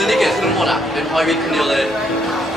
รื่องที่เกิดขึ้นหมดอะเป็นพลอยวิทย์คนเดียวเลย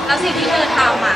แล้วสิ่งที่เธอทำอะ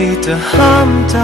ที่จะห้ามใจ